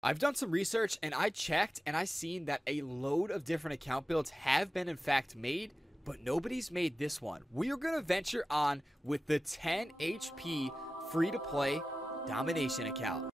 I've done some research and I checked and I seen that a load of different account builds have been in fact made, but nobody's made this one. We are going to venture on with the 10 HP free to play domination account.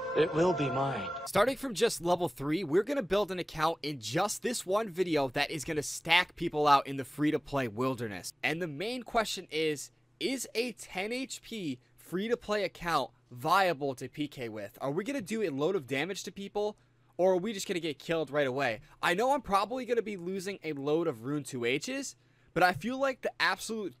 It will be mine. Starting from just level 3, we're going to build an account in just this one video that is going to stack people out in the free-to-play wilderness. And the main question is, is a 10 HP free-to-play account viable to PK with? Are we going to do a load of damage to people? Or are we just going to get killed right away? I know I'm probably going to be losing a load of Rune 2Hs, but I feel like the absolute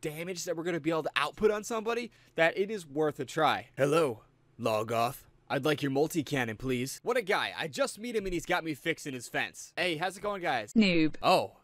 damage that we're going to be able to output on somebody, that it is worth a try. Hello, Lawgof. I'd like your multi-cannon, please. What a guy. I just meet him and he's got me fixing his fence. Hey, how's it going, guys? Noob. Oh.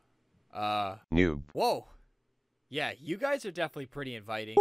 Uh. Noob. Whoa. Yeah, you guys are definitely pretty inviting.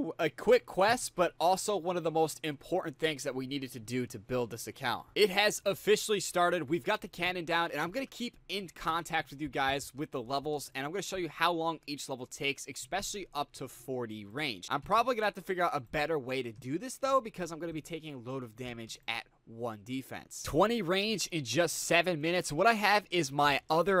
A quick quest, but also one of the most important things that we needed to do to build this account. It has officially started. We've got the cannon down, and I'm going to keep in contact with you guys with the levels, and I'm going to show you how long each level takes, especially up to 40 range. I'm probably going to have to figure out a better way to do this, though, because I'm going to be taking a load of damage at one defense. 20 range in just 7 minutes. What I have is my other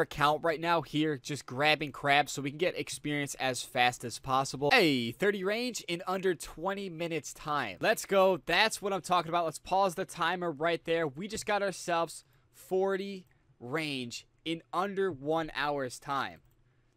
account right now here, just grabbing crabs so we can get experience as fast as possible. Hey, 30 range in under 20 minutes time. Let's go. That's what I'm talking about. Let's pause the timer right there. We just got ourselves 40 range in under 1 hour's time.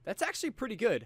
That's actually pretty good.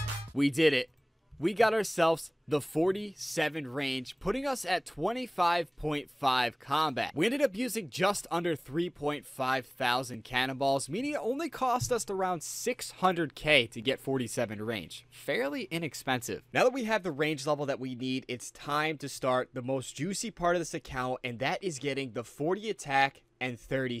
We did it. We got ourselves the 47 range, putting us at 25.5 combat. We ended up using just under 3.5 thousand cannonballs, meaning it only cost us around 600k to get 47 range. Fairly inexpensive. Now that we have the range level that we need, it's time to start the most juicy part of this account, and that is getting the 40 attack and 30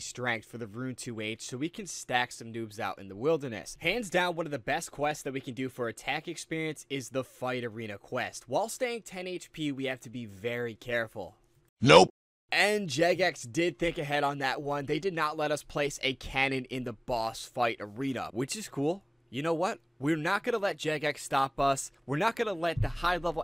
strength for the Rune 2H so we can stack some noobs out in the wilderness. Hands down, one of the best quests that we can do for attack experience is the Fight Arena quest. While staying 10 HP, we have to be very careful. Nope. And Jagex did think ahead on that one. They did not let us place a cannon in the boss fight arena, which is cool. You know what? We're not going to let Jagex stop us. We're not going to let the high level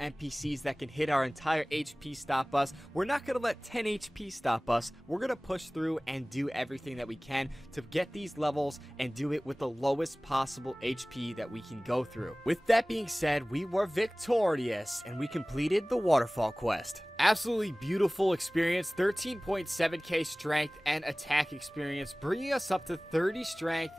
NPCs that can hit our entire HP stop us. We're not going to let 10 HP stop us. We're going to push through and do everything that we can to get these levels and do it with the lowest possible HP that we can go through. With that being said, we were victorious and we completed the waterfall quest. Absolutely beautiful experience, 13.7k strength and attack experience, bringing us up to 30 strength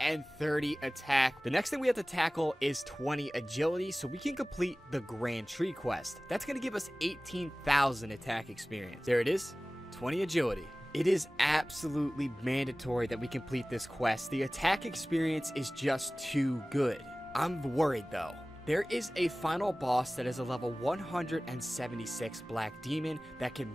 and 30 attack. The next thing we have to tackle is 20 agility so we can complete the Grand Tree quest. That's going to give us 18,000 attack experience. There it is, 20 agility. It is absolutely mandatory that we complete this quest. The attack experience is just too good. I'm worried though. There is a final boss that is a level 176 Black Demon that can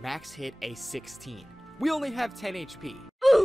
max hit a 16. We only have 10 HP.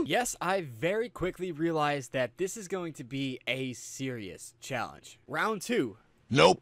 Yes, I very quickly realized that this is going to be a serious challenge. Round 2. Nope.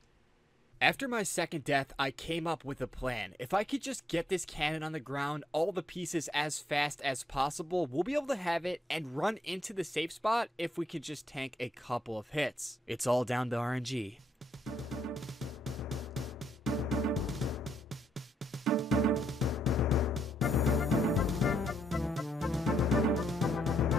After my second death, I came up with a plan. If I could just get this cannon on the ground, all the pieces as fast as possible, we'll be able to have it and run into the safe spot if we could just tank a couple of hits. It's all down to RNG.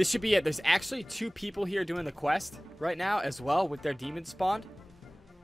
This should be it. There's actually two people here doing the quest right now as well with their demon spawned.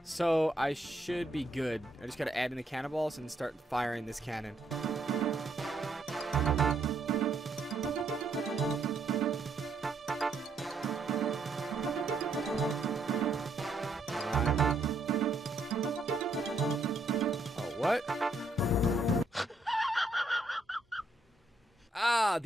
So I should be good. I just gotta add in the cannonballs and start firing this cannon.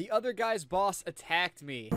The other guy's boss attacked me.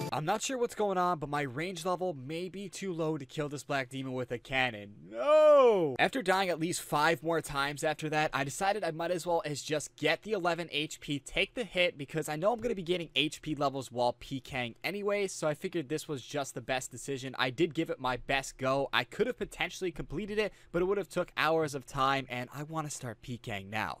Not sure what's going on, but my range level may be too low to kill this black demon with a cannon. No! After dying at least five more times after that, I decided I might as well as just get the 11 HP, take the hit, because I know I'm going to be getting HP levels while PKing anyway, so I figured this was just the best decision. I did give it my best go. I could have potentially completed it, but it would have took hours of time, and I want to start PKing now.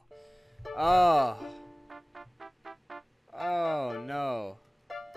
Oh. Oh, no.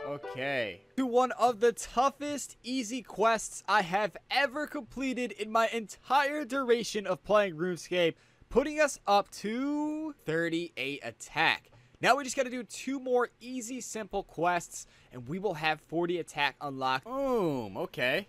Okay. To one of the toughest easy quests I have ever completed in my entire duration of playing RuneScape, putting us up to 38 attack. Now we just got to do two more easy, simple quests, and we will have 40 attack unlocked. Boom, okay.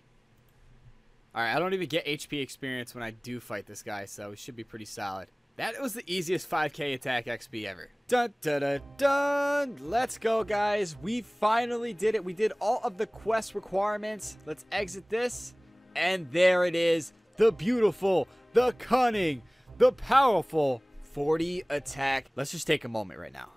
Alright, I don't even get HP experience when I do fight this guy, so it should be pretty solid. That was the easiest 5k attack XP ever. Dun dun dun dun! Let's go, guys. We finally did it. We did all of the quest requirements. Let's exit this. And there it is. The beautiful, the cunning, the powerful 40 attack. Let's just take a moment right now.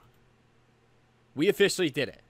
We officially did it.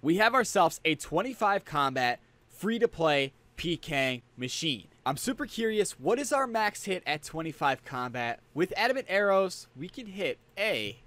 We have ourselves a 25 combat, free to play PKing machine. I'm super curious, what is our max hit at 25 combat? With adamant arrows, we can hit a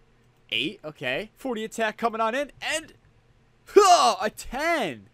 8, okay. 40 attack coming on in, and oh, a 10.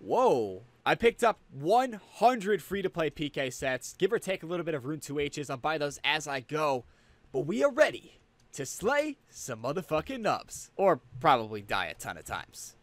Whoa. I picked up 100 free-to-play PK sets, give or take a little bit of Rune 2Hs. I'll buy those as I go. But we are ready to slay some motherfucking nubs. Or probably die a ton of times.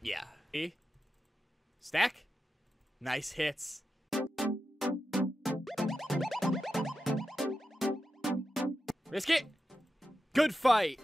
Yeah. E? Stack? Nice hits. Risk it. Good fight.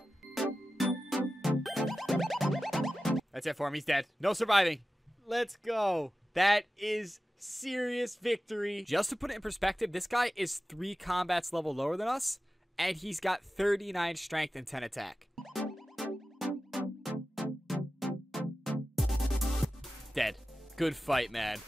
That's it for him. He's dead. No surviving. Let's go. That is serious victory. Just to put it in perspective, this guy is three combats level lower than us, and he's got 39 strength and 10 attack. Dead. Good fight, man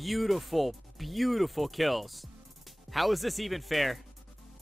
beautiful, beautiful kills. How is this even fair?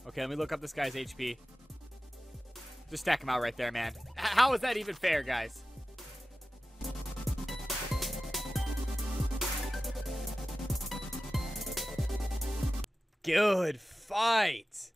Okay, let me look up this guy's HP. Just stack him out right there, man. How is that even fair, guys? Good fight.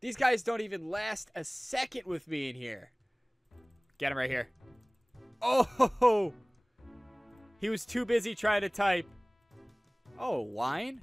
These guys don't even last a second with me in here. Get him right here. Oh! He was too busy trying to type. Oh, wine?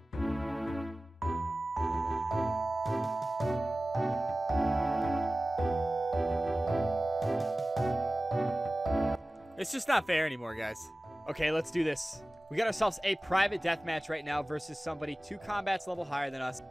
It's just not fair anymore, guys. Okay, let's do this. We got ourselves a private death match right now versus somebody two combats level higher than us.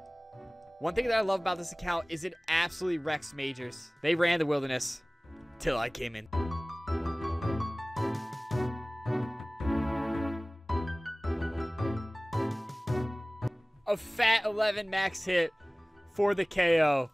One thing that I love about this account is it absolutely wrecks majors. They ran the wilderness till I came in. a fat 11 max hit for the KO.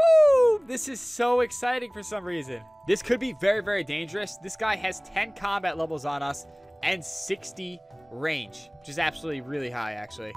Woo! This is so exciting for some reason. This could be very, very dangerous. This guy has 10 combat levels on us and 60 range, which is absolutely really high, actually.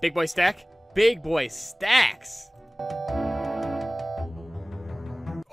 Big boy stack. Big boy stacks.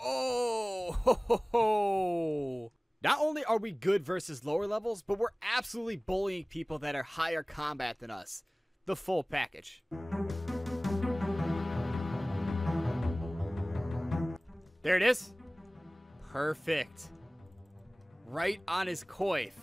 Oh, ho, ho, ho. Not only are we good versus lower levels, but we're absolutely bullying people that are higher combat than us. The full package. There it is. Perfect. Right on his coif.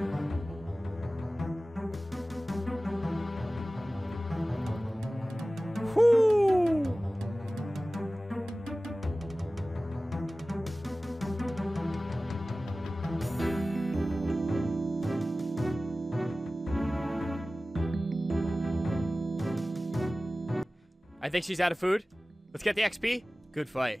I think she's out of food. Let's get the XP. Good fight.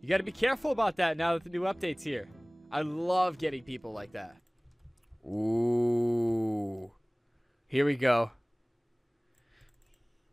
You got to be careful about that now that the new update's here. I love getting people like that. Ooh. Here we go.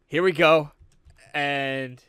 Here we go. And...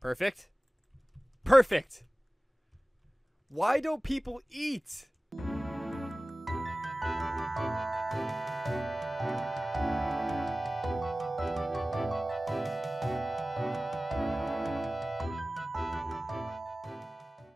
Perfect. Perfect. Why don't people eat?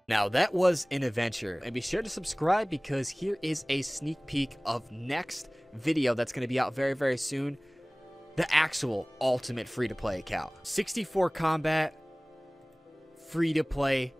Now, that was an adventure, and be sure to subscribe because here is a sneak peek of next video that's going to be out very, very soon. The actual ultimate free-to-play account. 64 combat, free-to-play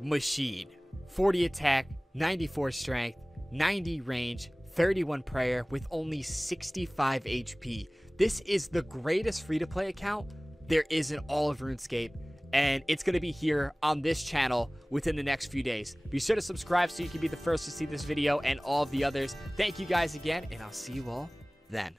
machine. 40 attack, 94 strength, 90 range, 31 prayer with only 65 HP. This is the greatest free-to-play account there is in all of RuneScape and it's going to be here on this channel within the next few days. Be sure to subscribe so you can be the first to see this video and all of the others. Thank you guys again, and I'll see you all then.